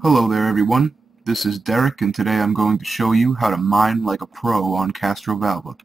Hello there everyone, this is Derek and today I'm going to show you how to mine like a pro on Castrovalva.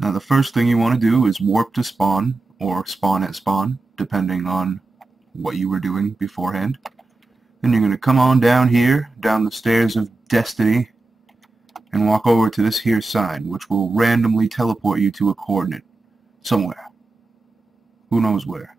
Now the first thing you want to do is warp to spawn, or spawn at spawn, depending on what you were doing beforehand. Then you're going to come on down here, down the stairs of destiny, and walk over to this here sign, which will randomly teleport you to a coordinate. Somewhere. Who knows where.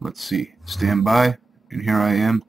Let's see. Stand by. And here I am.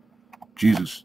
Jesus.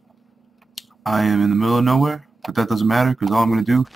I am in the middle of nowhere, but that doesn't matter because all I'm going to do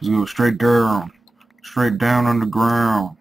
is go straight down. Straight down on the ground.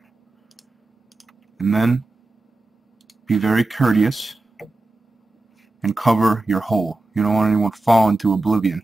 And then be very courteous and cover your hole. You don't want anyone fall into oblivion.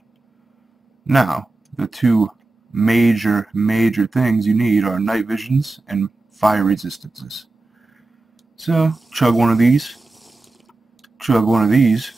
Now, the two major, major things you need are night visions and fire resistances. So, chug one of these, chug one of these,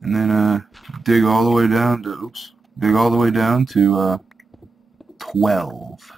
and then uh, dig all the way down to, oops, dig all the way down to uh, 12.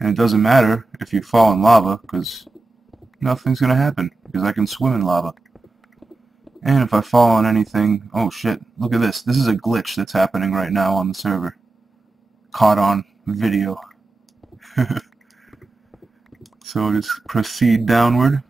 And it doesn't matter if you fall in lava, because nothing's going to happen, because I can swim in lava. And if I fall on anything, oh shit, look at this. This is a glitch that's happening right now on the server. Caught on video. so just proceed downward.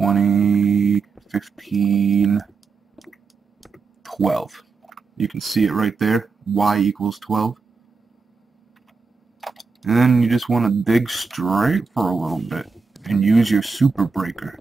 20, 15, 12. You can see it right there. Y equals 12. And then you just want to dig straight for a little bit and use your super breaker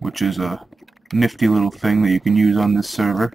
which is a nifty little thing that you can use on this server.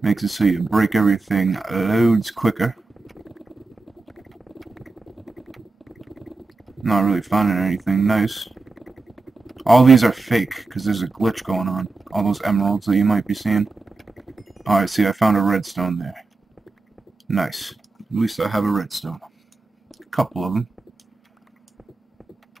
Makes it so you break everything loads quicker. Not really finding anything nice. All these are fake, because there's a glitch going on. All those emeralds that you might be seeing. Alright, see, I found a redstone there. Nice. At least I have a redstone. A couple of them.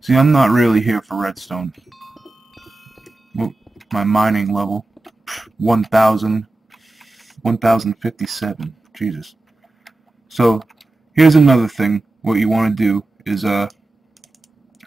See, I'm not really here for redstone my mining level. 1,000, 1,057. Jesus. So, here's another thing. What you want to do is, uh,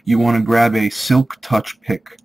you want to grab a silk touch pick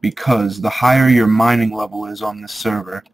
because the higher your mining level is on this server,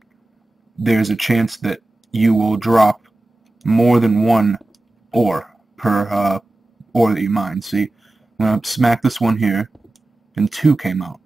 there's a chance that you will drop more than one ore per uh, ore that you mine. See, I'm going to smack this one here, and two came out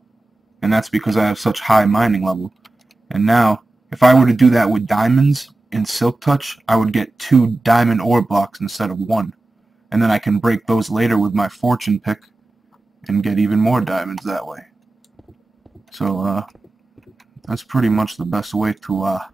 and that's because I have such high mining level. And now, if I were to do that with diamonds in Silk Touch, I would get two diamond ore blocks instead of one. And then I can break those later with my fortune pick and get even more diamonds that way. So, uh, that's pretty much the best way to, uh,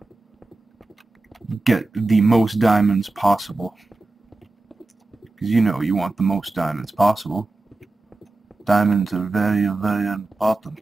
get the most diamonds possible. Because you know you want the most diamonds possible. Diamonds are very, very important.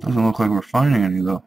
Doesn't look like we're finding any though.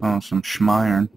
Found some schmiron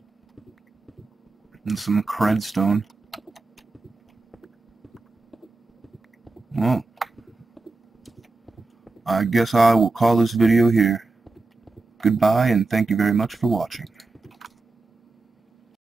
and some credstone. I guess I will call this video here. Goodbye and thank you very much for watching.